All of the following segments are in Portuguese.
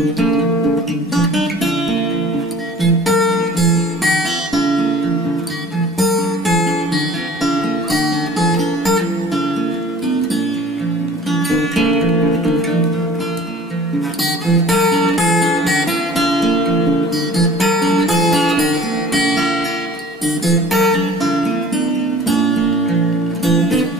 Música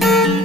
Música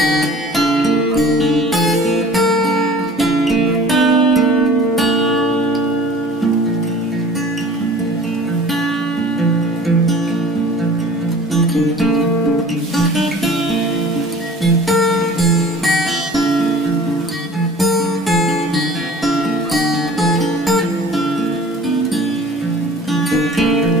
Música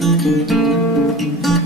Música